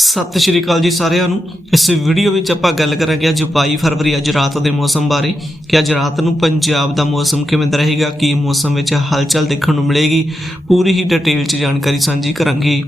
ਸਤਿ ਸ਼੍ਰੀ ਅਕਾਲ ਜੀ ਸਾਰਿਆਂ ਨੂੰ। ਇਸ ਵੀਡੀਓ ਵਿੱਚ ਆਪਾਂ ਗੱਲ ਕਰਾਂਗੇ ਅੱਜ 22 ਫਰਵਰੀ, ਅੱਜ ਰਾਤ ਦੇ ਮੌਸਮ ਬਾਰੇ ਕਿ ਅੱਜ ਰਾਤ ਨੂੰ ਪੰਜਾਬ ਦਾ ਮੌਸਮ ਕਿਵੇਂ ਦਾ ਰਹੇਗਾ, ਕੀ ਮੌਸਮ ਵਿੱਚ ਹਲਚਲ ਦੇਖਣ ਨੂੰ ਮਿਲੇਗੀ, ਪੂਰੀ ਹੀ ਡਿਟੇਲ 'ਚ ਜਾਣਕਾਰੀ ਸਾਂਝੀ ਕਰਾਂਗੇ।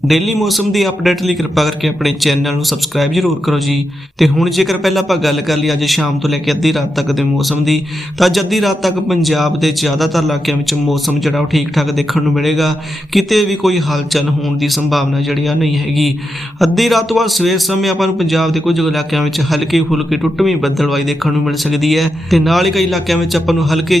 ਡੇਲੀ ਮੌਸਮ ਦੀ ਅਪਡੇਟ ਲਈ ਕਿਰਪਾ ਕਰਕੇ ਆਪਣੇ ਚੈਨਲ ਨੂੰ ਸਬਸਕ੍ਰਾਈਬ ਜ਼ਰੂਰ ਕਰੋ ਜੀ। ਤੇ ਹੁਣ ਜੇਕਰ ਪਹਿਲਾਂ ਆਪਾਂ ਗੱਲ ਕਰ ਲਈ ਅੱਜ ਸ਼ਾਮ ਤੋਂ ਲੈ ਕੇ ਅੱਧੀ ਰਾਤ ਤੱਕ ਦੇ ਮੌਸਮ ਦੀ, ਤਾਂ ਅੱਜ ਅੱਧੀ ਰਾਤ ਤੱਕ ਪੰਜਾਬ ਦੇ ਜ਼ਿਆਦਾਤਰ ਇਲਾਕਿਆਂ ਵਿੱਚ ਮੌਸਮ ਜਿਹੜਾ ਉਹ ਠੀਕ ਠਾਕ ਦੇਖਣ ਨੂੰ ਮਿਲੇਗਾ। ਕਿਤੇ ਵੀ ਕੋਈ ਹਲਚਲ ਹੋਣ ਦੀ ਸੰਭਾਵਨਾ ਜਿਹੜੀ ਆ ਨਹੀਂ ਹੈਗੀ। ਅੱਧੀ ਰਾਤ ਤੋਂ ਬਾਅਦ ਸਵੇਰ ਸਮੇਂ ਆਪਾਂ ਨੂੰ ਪੰਜਾਬ ਦੇ ਕੁਝ ਇਲਾਕਿਆਂ ਵਿੱਚ ਹਲਕੀ ਫੁਲਕੀ ਟੁੱਟਵੀਂ ਬੱਦਲਵਾਈ ਦੇਖਣ ਨੂੰ ਮਿਲ ਸਕਦੀ ਹੈ ਤੇ ਨਾਲ ਹੀ ਕਈ ਇਲਾਕਿਆਂ ਵਿੱਚ ਆਪਾਂ ਨੂੰ ਹਲਕੀ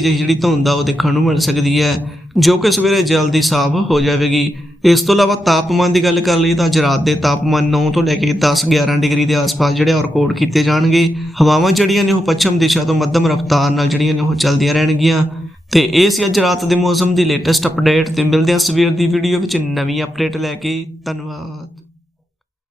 ਜਿਹੀ ਜਿਹੜੀ ਧੁੰਦ ਆ ਉਹ ਦੇਖਣ ਨੂੰ ਮਿਲ ਸਕਦੀ ਹੈ, ਜੋ ਕਿ ਸਵੇਰੇ ਜਲਦੀ ਸਾਫ਼ ਹੋ ਜਾਵੇਗੀ। ਇਸ ਤੋਂ ਇਲਾਵਾ ਤਾਪਮਾਨ ਦੀ ਗੱਲ ਕਰ ਲਈ ਤਾਂ ਅੱਜ ਰਾਤ ਦੇ ਤਾਪਮਾਨ 9 ਤੋਂ ਲੈ ਕੇ 10 11 ਡਿਗਰੀ ਦੇ ਆਸ-ਪਾਸ ਜਿਹੜੇ ਆ ਰਿਕਾਰਡ ਕੀਤੇ ਜਾਣਗੇ। ਹਵਾਵਾਂ ਜਿਹੜੀਆਂ ਨੇ ਉਹ ਪੱਛਮ ਦਿਸ਼ਾ ਤੋਂ ਮੱਧਮ ਰਫ਼ਤਾਰ ਨਾਲ ਜਿਹੜੀਆਂ ਨੇ ਉਹ ਚੱਲਦੀਆਂ ਰਹਿਣਗੀਆਂ। ਤੇ ਇਹ ਸੀ ਅੱਜ ਰਾਤ ਦੇ ਮੌਸਮ ਦੀ ਲੇਟੈਸਟ ਅਪਡੇਟ ਤੇ ਮਿਲਦੇ ਹਾਂ ਸਵੇਰ ਦੀ ਵੀਡੀਓ ਵਿੱਚ ਨਵੀਂ ਅਪਡੇਟ ਲੈ ਕੇ। ਧੰਨਵਾਦ।